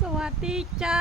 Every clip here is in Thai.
สวัสดีจ้า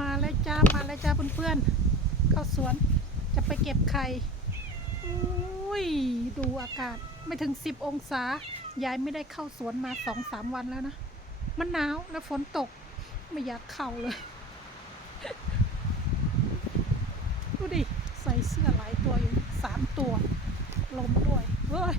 มาแล้วจ้า มาแล้วจ้าเพื่อนๆ เข้าสวนจะไปเก็บไข่อุ้ย ดูอากาศไม่ถึง10องศา ยายไม่ได้เข้าสวนมาสองสามวันแล้วนะ มันหนาวแล้วฝนตก ไม่อยากเข้าเลย ดูดิ ใส่เสื้อหลายตัวอยู่สามตัว ลมด้วยเฮ้ย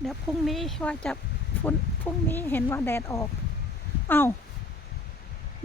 เดี๋ยวพรุ่งนี้ว่าจะพรุ่งนี้เห็นว่าแดดออก เอา้า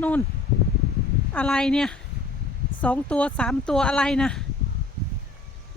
น่น อะไรเนี่ยสองตัวสามตัวอะไรนะ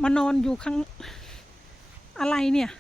มานอนอยู่ข้างอะไรเนี่ย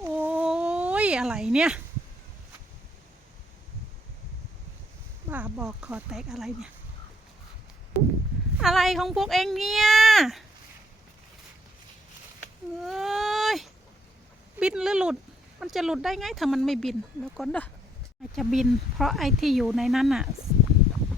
โอ้ยอะไรเนี่ยบ้าบอกคอแตกอะไรเนี่ย อะไรของพวกเองเนี่ยเอ้ยบินหรือหลุด มันจะหลุดได้ไงถ้ามันไม่บินเดี๋ยวก่อนเด้อ จะบิน เพราะไอ้ที่อยู่ในนั้นอะ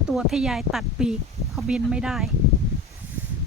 ตัวที่ยายตัดปีกเขาบินไม่ได้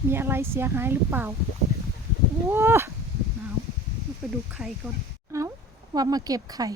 มีอะไรเสียหายหรือเปล่าว้าเอามาไปดูไข่ก่อน เอาว่ามาเก็บไข่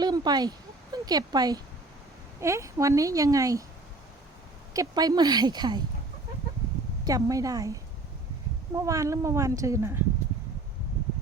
ลืมไปเพิ่งเก็บไป เอ๊ะ วันนี้ยังไง เก็บไปเมื่อไหร่ไข่จำไม่ได้ เมื่อวานหรือเมื่อวานซืนอะ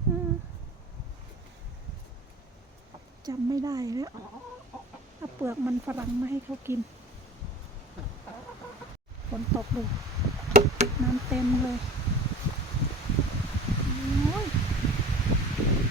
อืม จำไม่ได้แล้วเอาเปลือกมันฝรั่งมาให้เขากิน ฝนตกดูน้ำเต็มเลยโอ้ย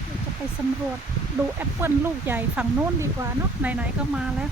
เราจะไปสำรวจดูแอปเปิลลูกใหญ่ฝั่งโน้นดีกว่าเนาะไหนๆก็มาแล้ว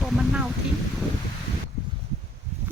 ตัวมันเน่าทิ้ง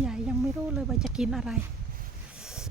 ใหญ่ยังไม่รู้เลยว่าจะกินอะไร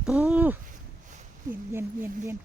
ปูเย็นเย็นเย็นเย็น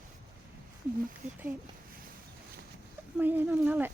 นี่มะเขือเทศ ไม่ไอ้นั่นแล้วแหละ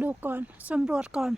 ดูก่อนสำรวจก่อน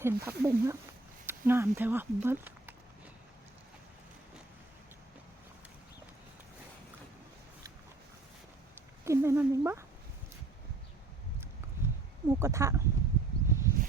เห็นพักบุ้งแล้วงามแต่ว่าผมเบิ้ลกินได้นั่นเองปะหมูกระทะ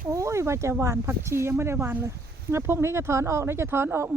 โอ้ยว่าจะหวานผักชียังไม่ได้หวานเลยงั้นพวกนี้ก็ถอนออกแล้วจะถอนออก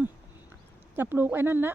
จะปลูกไอ้นั่นนะ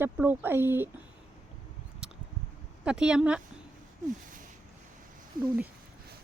จะปลูกไอ้กระเทียมละอืมดูดิ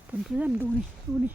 เพื่อนๆดูนี่ดูนี่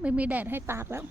ไม่มีแดดให้ตากแล้ว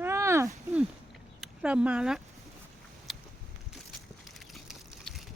อ่าอืมเริ่มมาแล้ว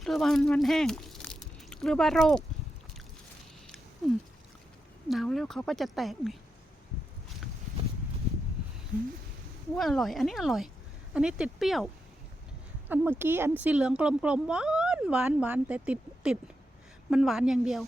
ห รือว่ามันมันแห้ง หรือว่าโรคหนาวแล้วเขาก็จะแตกนี่ว่าอร่อย อันนี้อร่อย อันนี้ติดเปรี้ยว อันเมื่อกี้อันสีเหลืองกลมๆหวานหวานหวานแต่ติดติด มันหวานอย่างเดียว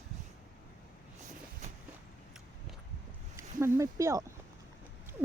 มันไม่เปรี้ยว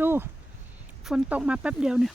ดู ฝนตกมาแป๊บเดียวเนี่ย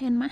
เห็นไหม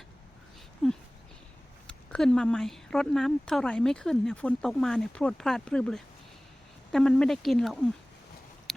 ขึ้นมาใหม่ รดน้ำเท่าไหร่ไม่ขึ้นเนี่ยฝนตกมาเนี่ยพรวดพลาดพรึบเลย แต่มันไม่ได้กินหรอก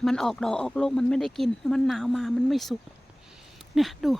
มันออกดอกออกลูกมันไม่ได้กิน มันหนาวมามันไม่สุก เนี่ยดู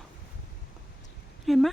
เห็นไหม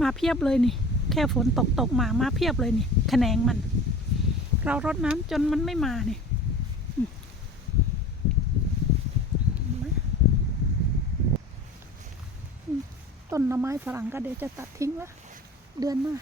มาเพียบเลยนี่ แค่ฝนตกตกมามาเพียบเลยนี่แขนงมัน เรารดน้ำจนมันไม่มาเนี่ยต้นหน่อไม้ฝรั่งก็เดี๋ยวจะตัดทิ้งละ เดือนหน้า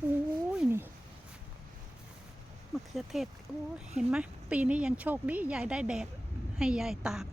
โอ้ยนี่มะเขือเทศโอ้เห็นไหมปีนี้ยังโชคดียายได้แดดให้ยายตาก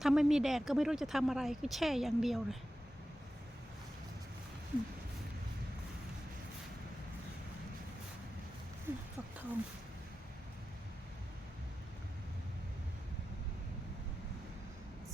ถ้าไม่มีแดดก็ไม่รู้จะทำอะไรก็แช่อย่างเดียวเลยฝักทอง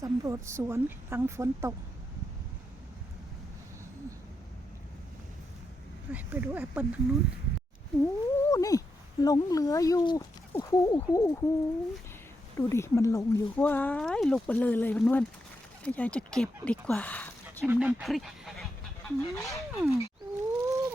สำรวจสวนหลังฝนตก ไปไปดูแอปเปิลทางนู้นโอ้นี่หลงเหลืออยู่โอ้โหโอ้โหโอ้โหดูดิ มันหลงอยู่ว้ายลูกไปเลยเลยมันนวลยายจะเก็บดีกว่าชิมน้ำพริกอืมอู้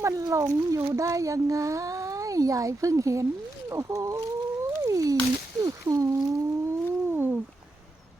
มันหลงอยู่ได้ยังไงยายเพิ่งเห็น โอ้โหยอู้หู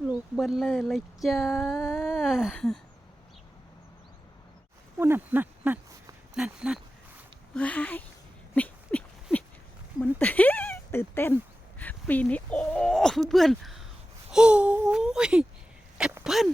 ลูกเบิ้ลเลยเลยจ้าอู้นั่นนั่นนั่นนั่นนั่น ว้ายนี่นี่นี่มันตื่นเต้น ปีนี้ โอ้เพื่อนโอ้ยแอปเปิล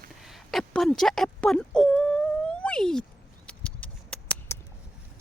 แอปเปิลจะแอปเปิลโอ้ย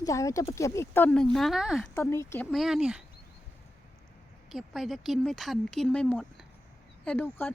ยายว่าจะไปเก็บอีกต้นหนึ่งนะ ต้นนี้เก็บไหมอะเนี่ย เก็บไปจะกินไม่ทันกินไม่หมดเดี๋ยวดูก่อน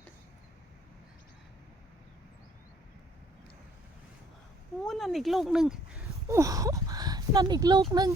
โอ้นั่นอีกลูกหนึ่งโอ้ นั่นอีกลูกหนึ่ง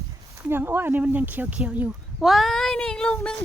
ยังโอ้ยอันนี้มันยังเขียวๆอยู่ว้ายนี่อีกลูกหนึ่ง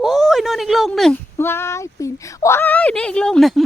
โอ้ยนั่นอีกลูกหนึ่งว้ายปีนว้ายนี่อีกลูกหนึ่ง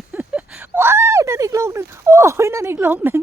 ว้ายนั่นอีกลูกหนึ่งโอ้ยนั่นอีกลูกหนึ่ง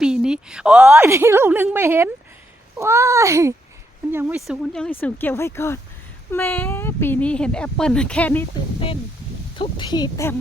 ปีนี้โอ้ยนี่ลูกหนึ่งไม่เห็นว้ายมันยังไม่สูงยังไม่สูงเก็บไว้ก่อนแม่ปีนี้เห็นแอปเปิลแค่นี้ตื่นเต้น ทุกทีเต็ม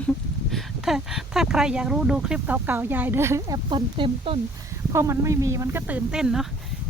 ถ้าถ้าใครอยากรู้ดูคลิปเก่าๆยายเด้อแอปเปิลเต็มต้น เพราะมันไม่มีมันก็ตื่นเต้นเนาะ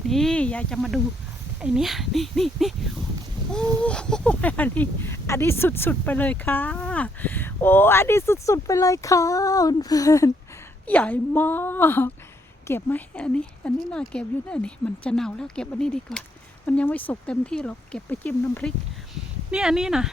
นี่ยายจะมาดูไอ้เนี้ยนี่นี่นี่โอ้ยอันนี้อันนี้สุดๆไปเลยค่ะ โอ้อันนี้สุดๆไปเลยค่ะเพื่อนใหญ่มากเก็บไหมอันนี้ อันนี้น่าเก็บอยู่นะนี่มันจะเน่าแล้วเก็บอันนี้ดีกว่า มันยังไม่สุกเต็มที่หรอกเก็บไปจิ้มน้ำพริก นี่อันนี้นะ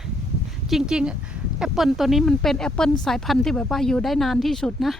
จริง ๆ แอปเปิลตัวนี้มันเป็นแอปเปิลสายพันธุ์ที่แบบว่าอยู่ได้นานที่สุดนะ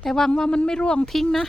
แต่หวังว่ามันไม่ร่วงทิ้งนะ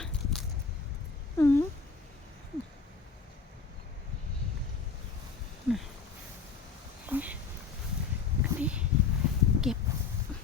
อืมอันนี้เก็บ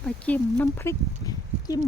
ไปจิ้มน้ำพริกจิ้ม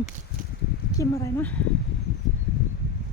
จิ้มอะไรนะ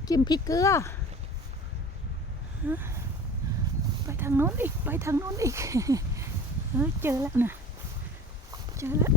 จิ้มพริกเกลือไปทางโน้นอีก ไปทางโน้นอีกเออเจอแล้วนะ เจอแล้ว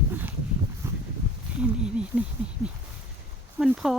นี่นี่นี่นี่นี่นี่มันพอ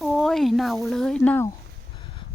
โอ้ยเน่าเลยเน่า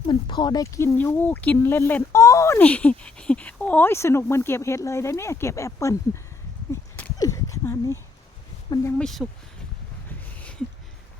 มันพอได้กินอยู่กินเล่นๆโอ้นี่ โอ้ยสนุกเหมันเก็บเห็ดเลยนะเนี่ยเก็บแอปเปิลขนาดนี้ มันยังไม่สุก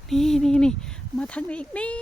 นี่นี่นี่มาทางนี้อีกนี่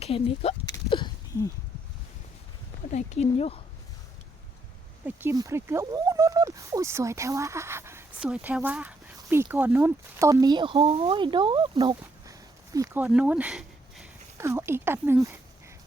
แค่นี้ก็พอได้กินอยู่ ไปจิ้มพริกเกลืออู้นู่นนู่นอุ้ยสวยแท้ว่าสวยแท้ว่า ปีก่อนนู้นต้นนี้โอ้โหดกดก ปีก่อนนู้น เอาอีกอันหนึ่ง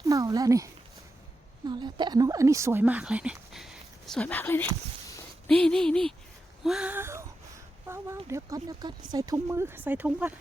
เน่าแล้วนี่เน่าแล้วแต่อันนู้นอันนี้สวยมากเลยเนี่ยสวยมากเลยเนี่ยนี่นี่นี่ว้าวว้าวว้าวเดี๋ยวก่อนเดี๋ยวก่อนใส่ถุงมือใส่ถุงก่อน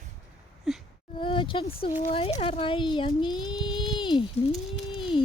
เออช่างสวยอะไรอย่างนี้นี่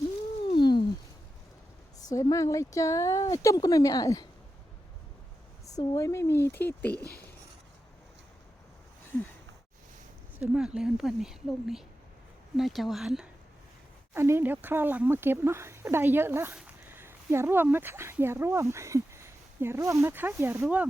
อืม สวยมากเลยจ้าจมกันหน่อยไหมอะสวยไม่มีที่ติ สวยมากเลยเพื่อนๆนี่ลูกนี่น่าจะหวาน อันนี้เดี๋ยวคราวหลังมาเก็บเนาะได้เยอะแล้ว อย่าร่วงนะคะ อย่าร่วง อย่าร่วงนะคะ อย่าร่วง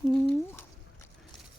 หู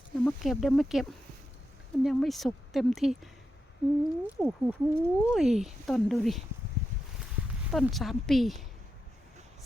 เดี๋ยวมาเก็บเดี๋ยวมาเก็บ มันยังไม่สุกเต็มที่โอ้โหต้นดูดิ ต้นสามปี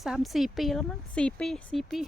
สามสี่ปีแล้วมั้งสี่ปีสี่ปี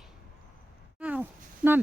อ้าวนั่น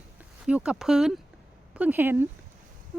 อยู่กับพื้น เพิ่งเห็น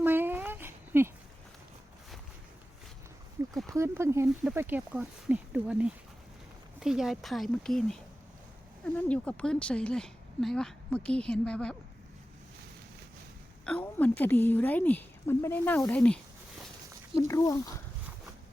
แม่นี่อยู่กับพื้นเพิ่งเห็นเดี๋ยวไปเก็บก่อนนี่ดูอันนี้ ที่ยายถ่ายเมื่อกี้นี่อันนั้นอยู่กับพื้นเฉยเลยไหนวะเมื่อกี้เห็นแบบแบบเอ้ามันก็ดีอยู่ได้นี่ มันไม่ได้เน่าได้นี่ มันร่วง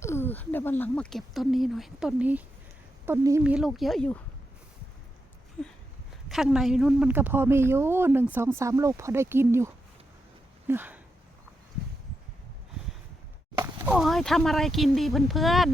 เออเดี๋ยววันหลังมาเก็บต้นนี้หน่อยต้นนี้ ต้นนี้มีลูกเยอะอยู่ ข้างในนู้นมันก็พอมีอยู่หนึ่งสองสามลูกพอได้กินอยู่เนะโอ้ยทำอะไรกินดีเพื่อน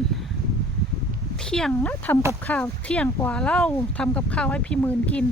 ๆ เที่ยงนะทำกับข้าวเที่ยงกว่าเล่าทำกับข้าวให้พี่หมื่นกิน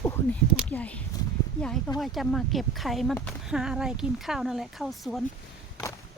โอ้นี่ลูกใหญ่ใหญ่ก็ว่าจะมาเก็บไข่มาหาอะไรกินข้าวนั่นแหละข้าวสวน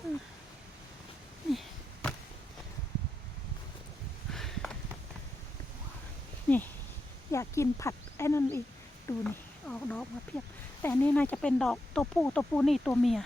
อ นี่ อยากกินผัดไอ้นั่นอีก ดูนี่ออกดอกมาเพียบ แต่นี่น่าจะเป็นดอกตัวผู้ตัวผู้นี่ตัวเมีย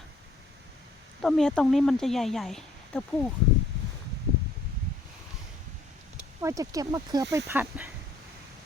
ตัวเมียตรงนี้มันจะใหญ่ๆตัวผู้ ว่าจะเก็บมะเขือไปผัด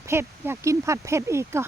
เผ็ด อยากกินผัดเผ็ดอีกก็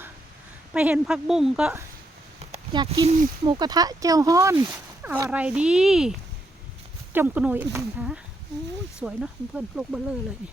ไปเห็นผักบุ้งก็ อยากกินหมูกระทะเจลฮ้อน เอาอะไรดีจมกระนุยนะคะสวยเนาะเพื่อนๆปลูกเบลเลอร์เลยนี่